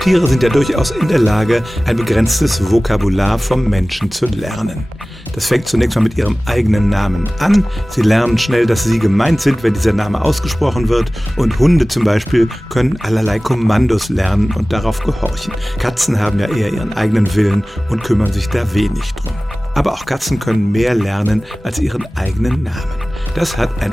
Tiere sind ja durchaus in der Lage, ein begrenztes Vokabular vom Menschen zu lernen. Das fängt zunächst mal mit ihrem eigenen Namen an. Sie lernen schnell, dass sie gemeint sind, wenn dieser Name ausgesprochen wird. Und Hunde zum Beispiel können allerlei Kommandos lernen und darauf gehorchen. Katzen haben ja eher ihren eigenen Willen und kümmern sich da wenig drum. Aber auch Katzen können mehr lernen als ihren eigenen Namen. Das hat ein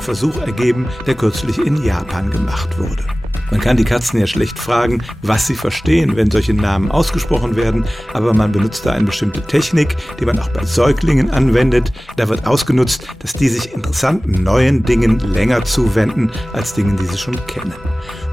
Versuch ergeben, der kürzlich in Japan gemacht wurde. Man kann die Katzen ja schlecht fragen, was sie verstehen, wenn solche Namen ausgesprochen werden, aber man benutzt da eine bestimmte Technik, die man auch bei Säuglingen anwendet. Da wird ausgenutzt, dass die sich interessanten neuen Dingen länger zuwenden als Dingen, die sie schon kennen.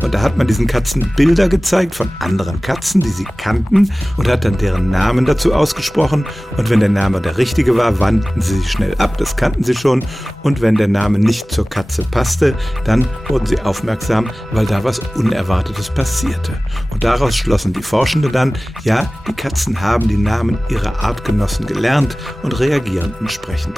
Und da hat man diesen Katzen Bilder gezeigt von anderen Katzen, die sie kannten und hat dann deren Namen dazu ausgesprochen. Und wenn der Name der richtige war, wandten sie sich schnell ab, das kannten sie schon. Und wenn der Name nicht zur Katze passte, dann wurden sie aufmerksam, weil da was Unerwartetes passierte. Und daraus schlossen die Forschenden dann, ja, die Katzen haben die Namen ihrer Artgenossen gelernt und reagieren entsprechend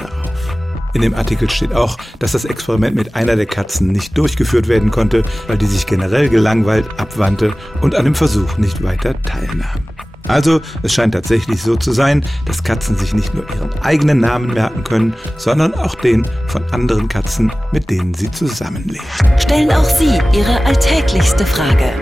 darauf. In dem Artikel steht auch, dass das Experiment mit einer der Katzen nicht durchgeführt werden konnte, weil die sich generell gelangweilt abwandte und an dem Versuch nicht weiter teilnahm. Also, es scheint tatsächlich so zu sein, dass Katzen sich nicht nur ihren eigenen Namen merken können, sondern auch den von anderen Katzen, mit denen sie zusammenleben. Stellen auch Sie Ihre alltäglichste Frage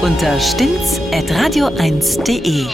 unter stimmtz.radio1.de.